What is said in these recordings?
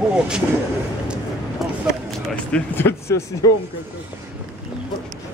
О, Здрасте. Тут все съемка.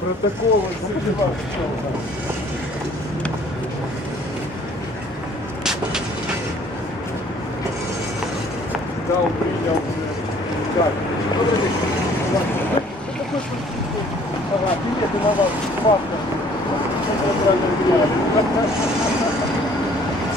Протоколы. Дал, принял. Так. Ага, билеты на вас. Папка.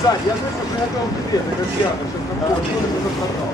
Сань, я только приготовил тебе, это как я, чтобы на поле уже забрал.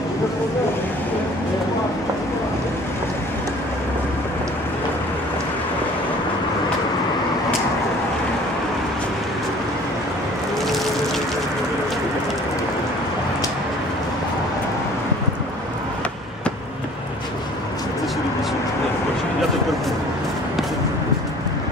Я так люблю.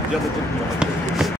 Я так люблю.